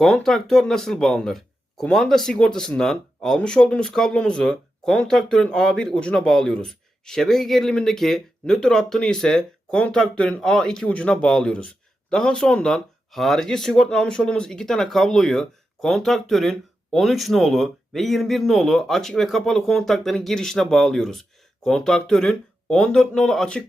Kontaktör nasıl bağlanır? Kumanda sigortasından almış olduğumuz kablomuzu kontaktörün A1 ucuna bağlıyoruz. Şebeke gerilimindeki nötr hattını ise kontaktörün A2 ucuna bağlıyoruz. Daha sonradan harici sigortadan almış olduğumuz iki tane kabloyu kontaktörün 13 nolu ve 21 nolu açık ve kapalı kontakların girişine bağlıyoruz. Kontaktörün 14 nolu açık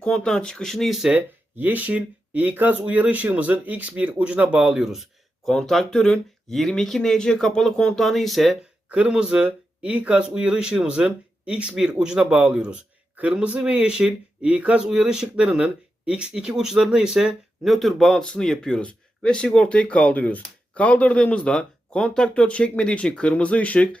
kontağın çıkışını ise yeşil ikaz uyarı ışığımızın X1 ucuna bağlıyoruz. Kontaktörün 22 NC kapalı kontağını ise kırmızı ikaz uyarı ışığımızın X1 ucuna bağlıyoruz. Kırmızı ve yeşil ikaz uyarı ışıklarının X2 uçlarına ise nötr bağlantısını yapıyoruz ve sigortayı kaldırıyoruz. Kaldırdığımızda kontaktör çekmediği için kırmızı ışık,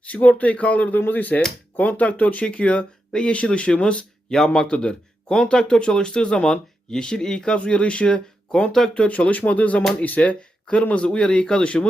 sigortayı kaldırdığımız ise kontaktör çekiyor ve yeşil ışığımız yanmaktadır. Kontaktör çalıştığı zaman yeşil ikaz uyarı ışığı, kontaktör çalışmadığı zaman ise kırmızı uyarı ikaz ışığımız